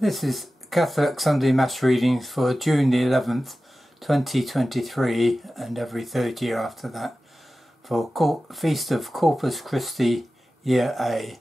This is Catholic Sunday Mass readings for June the 11th, 2023, and every third year after that, for Cor- Feast of Corpus Christi, Year A,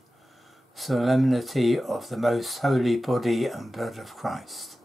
Solemnity of the Most Holy Body and Blood of Christ.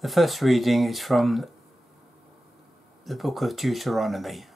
The first reading is from the book of Deuteronomy.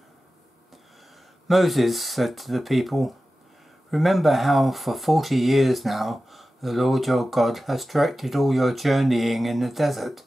Moses said to the people, Remember how for forty years now the Lord your God has directed all your journeying in the desert,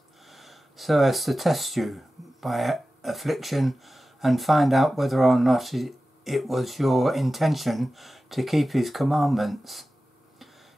so as to test you by affliction and find out whether or not it was your intention to keep his commandments.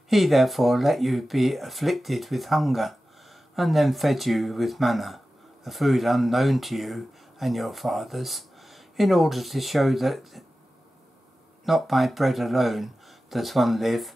He therefore let you be afflicted with hunger, and then fed you with manna, a food unknown to you and your fathers, in order to show that not by bread alone does one live,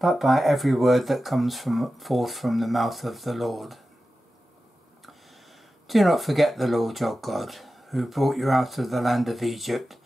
but by every word that comes from, forth from the mouth of the Lord. Do not forget the Lord your God, who brought you out of the land of Egypt,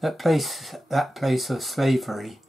that place that place of slavery,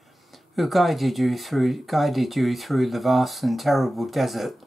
who guided you through guided you through the vast and terrible desert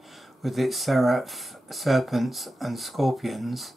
with its seraph, serpents and scorpions,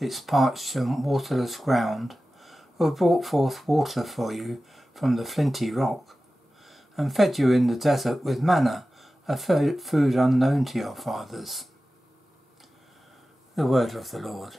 its parched and waterless ground, who brought forth water for you from the flinty rock, and fed you in the desert with manna, a food unknown to your fathers. The word of the Lord.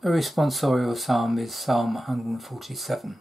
The responsorial psalm is Psalm 147.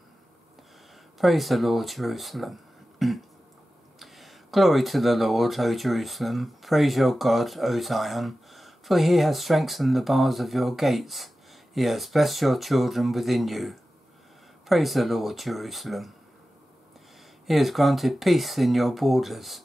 Praise the Lord, Jerusalem. Glory to the Lord, O Jerusalem. Praise your God, O Zion, for he has strengthened the bars of your gates. He has blessed your children within you. Praise the Lord, Jerusalem. He has granted peace in your borders.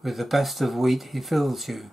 With the best of wheat he fills you.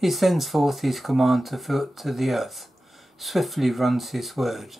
He sends forth his command to, to the earth. Swiftly runs his word.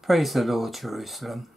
Praise the Lord, Jerusalem.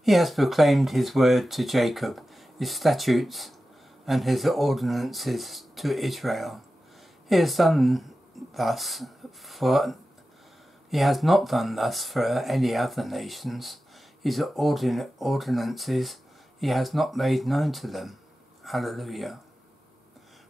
He has proclaimed his word to Jacob, his statutes and his ordinances to Israel. He has done thus for he has not done thus for any other nations. His ordin- ordinances he has not made known to them. Hallelujah.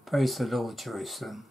Praise the Lord, Jerusalem.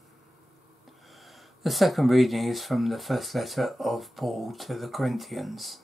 The second reading is from the first letter of Paul to the Corinthians.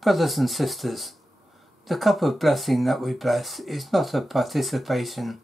Brothers and sisters, the cup of blessing that we bless is not a participation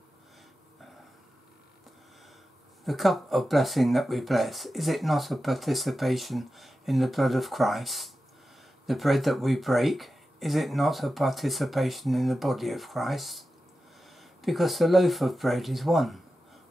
the cup of blessing that we bless, is it not a participation in the blood of Christ? The bread that we break, is it not a participation in the body of Christ? Because the loaf of bread is one.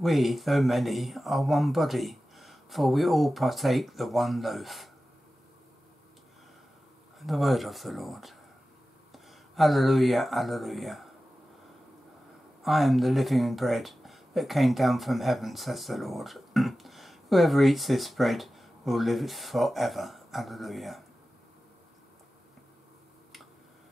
We, though many, are one body, for we all partake the one loaf. The word of the Lord. Alleluia, Alleluia. I am the living bread that came down from heaven, says the Lord. Whoever eats this bread will live forever. Alleluia.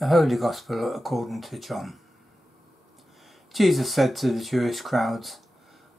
The Holy Gospel according to John. Jesus said to the Jewish crowds,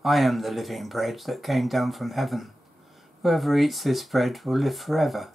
I am the living bread that came down from heaven. Whoever eats this bread will live forever,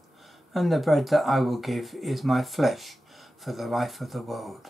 and the bread that I will give is my flesh for the life of the world.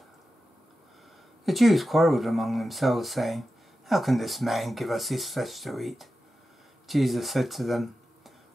The Jews quarrelled among themselves, saying, how can this man give us his flesh to eat? Jesus said to them,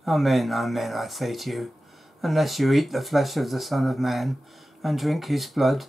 Amen, amen, I say to you, unless you eat the flesh of the Son of Man and drink his blood,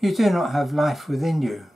you do not have life within you.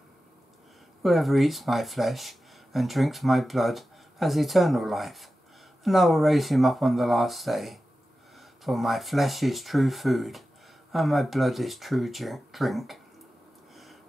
Whoever eats my flesh and drinks my blood has eternal life, and I will raise him up on the last day. For my flesh is true food, and my blood is true drink.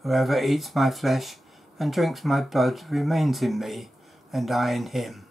Whoever eats my flesh and drinks my blood remains in me, and I in him.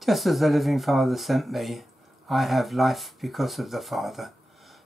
Just as the living Father sent me, I have life because of the Father,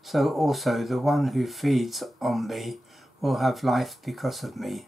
so also the one who feeds on me will have life because of me.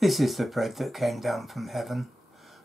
This is the bread that came down from heaven.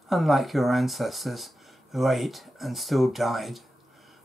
Unlike your ancestors, who ate and still died,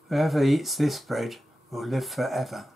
whoever eats this bread will live forever.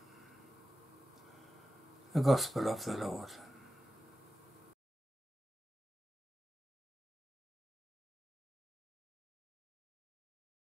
The Gospel of the Lord.